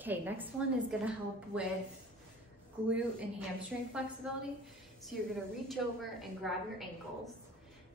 Okay, next one is gonna help with glute and hamstring flexibility. So you're gonna reach over and grab your ankles.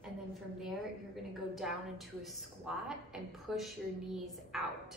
And then from there, you're gonna go down into a squat and push your knees out.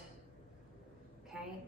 Okay?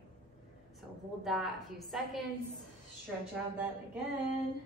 So hold that a few seconds, stretch out that again,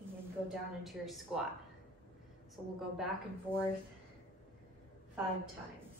and then go down into your squat. So we'll go back and forth five times.